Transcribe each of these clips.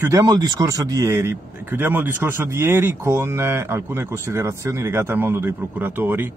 chiudiamo il discorso di ieri, chiudiamo il discorso di ieri con eh, alcune considerazioni legate al mondo dei procuratori.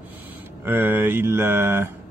Eh, il,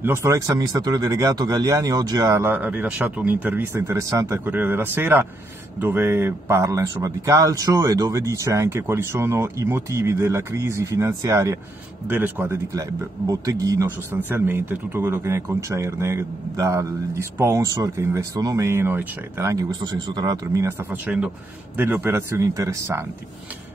il nostro ex amministratore delegato Gagliani oggi ha rilasciato un'intervista interessante al Corriere della Sera dove parla insomma, di calcio e dove dice anche quali sono i motivi della crisi finanziaria delle squadre di club, botteghino sostanzialmente, tutto quello che ne concerne, dagli sponsor che investono meno, eccetera. Anche in questo senso, tra l'altro, Mina sta facendo delle operazioni interessanti.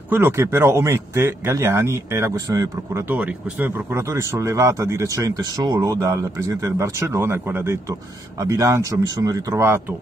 Quello che però omette Galliani è la questione dei procuratori, questione dei procuratori sollevata di recente solo dal presidente del Barcellona, il quale ha detto a bilancio mi sono ritrovato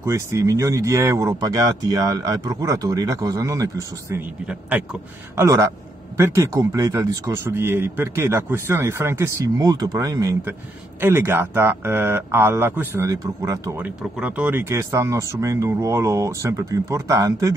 questi milioni di euro pagati ai procuratori, la cosa non è più sostenibile. Ecco, allora perché completa il discorso di ieri? Perché la questione dei franchessi molto probabilmente è legata eh, alla questione dei procuratori, procuratori che stanno assumendo un ruolo sempre più importante,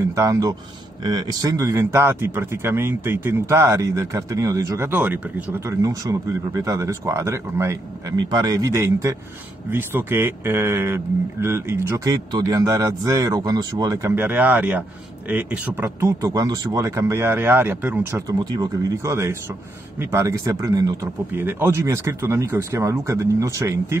eh, essendo diventati praticamente i tenutari del cartellino dei giocatori, perché i giocatori non sono più di proprietà delle squadre, ormai eh, mi pare evidente, visto che eh, il giochetto di andare a zero quando si vuole cambiare aria e, e, soprattutto quando si vuole cambiare aria per un certo motivo che vi dico adesso, mi pare che stia prendendo troppo piede. Oggi mi ha scritto un amico che si chiama Luca degli Innocenti,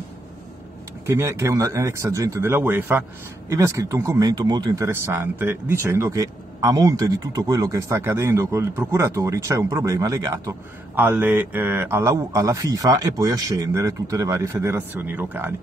che, è, un ex agente della UEFA, e mi ha scritto un commento molto interessante dicendo che a monte di tutto quello che sta accadendo con i procuratori c'è un problema legato alle, eh, alla, alla, FIFA e poi a scendere tutte le varie federazioni locali.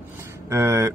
Eh,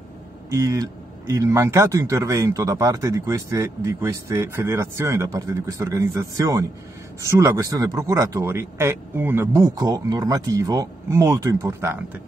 il, il mancato intervento da parte di queste, di queste federazioni, da parte di queste organizzazioni, sulla questione procuratori è un buco normativo molto importante.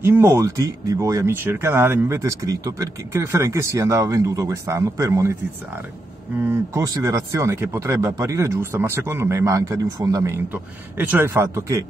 In molti di voi amici del canale mi avete scritto perché, che Ferenc sia andava venduto quest'anno per monetizzare. Mm, considerazione che potrebbe apparire giusta, ma secondo me manca di un fondamento, e cioè il fatto che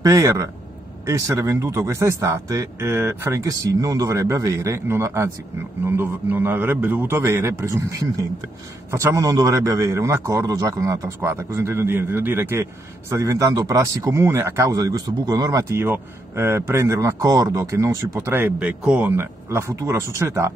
per essere venduto quest'estate, eh, Franchessy non dovrebbe avere, non, anzi non, dov, non, avrebbe dovuto avere, presumibilmente, facciamo non dovrebbe avere un accordo già con un'altra squadra. Cosa intendo dire? Intendo dire che sta diventando prassi comune, a causa di questo buco normativo, eh, prendere un accordo che non si potrebbe con la futura società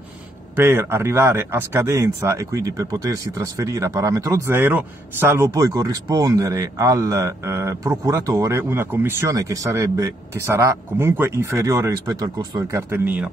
per arrivare a scadenza e quindi per potersi trasferire a parametro zero, salvo poi corrispondere al eh, procuratore una commissione che, sarebbe, che sarà comunque inferiore rispetto al costo del cartellino,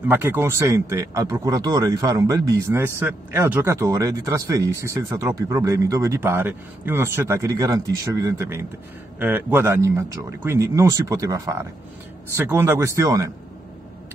ma che consente al procuratore di fare un bel business e al giocatore di trasferirsi senza troppi problemi dove gli pare in una società che gli garantisce evidentemente eh, guadagni maggiori. Quindi non si poteva fare. Seconda questione,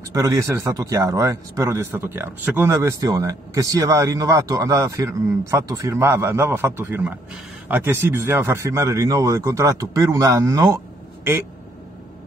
Spero di essere stato chiaro, eh? Spero di essere stato chiaro. Seconda questione, che sia rinnovato, andava, fir- mm, fatto firmare, andava fatto firmare. A che sì, bisognava far firmare il rinnovo del contratto per un anno e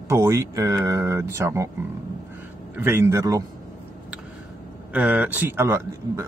poi, eh, diciamo, mm, venderlo. Eh, sì, allora,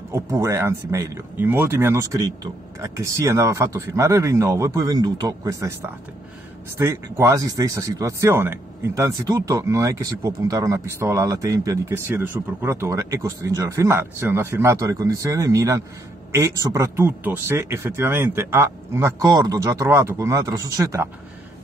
oppure, anzi meglio, in molti mi hanno scritto che sì andava fatto firmare il rinnovo e poi venduto questa estate ste, quasi stessa situazione. Innanzitutto non è che si può puntare una pistola alla tempia di che sia del suo procuratore e costringere a firmare. Se non ha firmato le condizioni del Milan e soprattutto se effettivamente ha un accordo già trovato con un'altra società,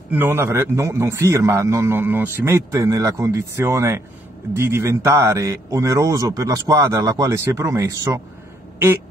non, avre, non, non firma, non, non si mette nella condizione di diventare oneroso per la squadra alla quale si è promesso e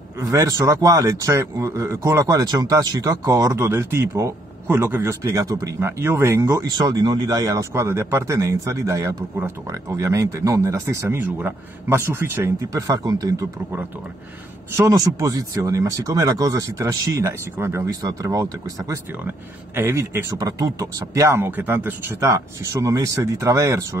verso la quale eh, con la quale c'è un tacito accordo del tipo quello che vi ho spiegato prima. Io vengo, i soldi non li dai alla squadra di appartenenza, li dai al procuratore. Ovviamente non nella stessa misura, ma sufficienti per far contento il procuratore. Sono supposizioni, ma siccome la cosa si trascina, e siccome abbiamo visto altre volte questa questione, e soprattutto sappiamo che tante società si sono messe di traverso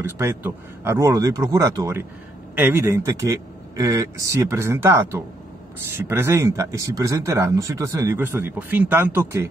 rispetto al ruolo dei procuratori, è evidente che eh, si è presentato, si presenta e si presenteranno situazioni di questo tipo, fin tanto che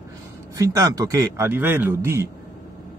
fin tanto che a livello di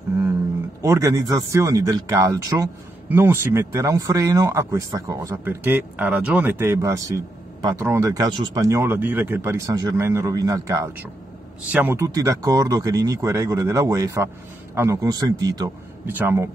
mh, organizzazioni del calcio non si metterà un freno a questa cosa, perché ha ragione Tebas, il patrono del calcio spagnolo, a dire che il Paris Saint-Germain rovina il calcio. Siamo tutti d'accordo che le inique regole della UEFA hanno consentito, diciamo,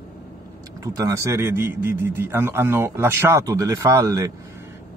tutta una serie di... di, di, di hanno, hanno, lasciato delle falle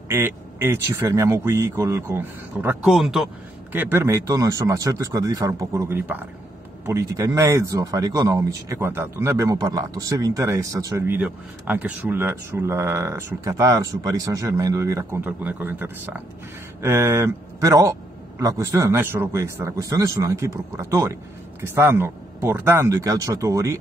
e, e ci fermiamo qui col, col, col racconto, che permettono insomma, a certe squadre di fare un po' quello che gli pare. politica in mezzo, affari economici e quant'altro. Ne abbiamo parlato, se vi interessa c'è il video anche sul, sul, sul Qatar, sul Paris Saint Germain dove vi racconto alcune cose interessanti. Eh, però la questione non è solo questa, la questione sono anche i procuratori che stanno portando i calciatori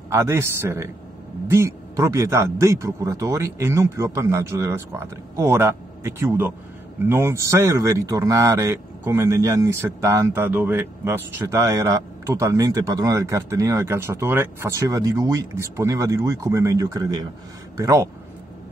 ad essere di proprietà dei procuratori e non più appannaggio delle squadre. Ora, e chiudo, non serve ritornare come negli anni 70 dove la società era totalmente padrona del cartellino del calciatore, faceva di lui, disponeva di lui come meglio credeva. Però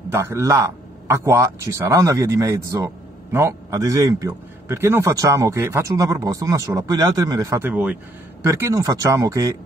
da là a qua ci sarà una via di mezzo, no? Ad esempio, perché non facciamo che, faccio una proposta, una sola, poi le altre me le fate voi, perché non facciamo che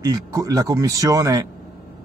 il, la commissione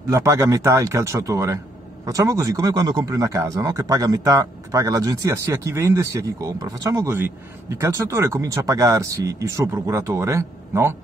la paga metà il calciatore? Facciamo così, come quando compri una casa, no? che paga metà, paga l'agenzia sia chi vende sia chi compra. Facciamo così, il calciatore comincia a pagarsi il suo procuratore, no?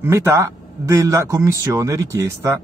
metà della commissione richiesta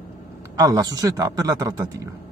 alla società per la trattativa.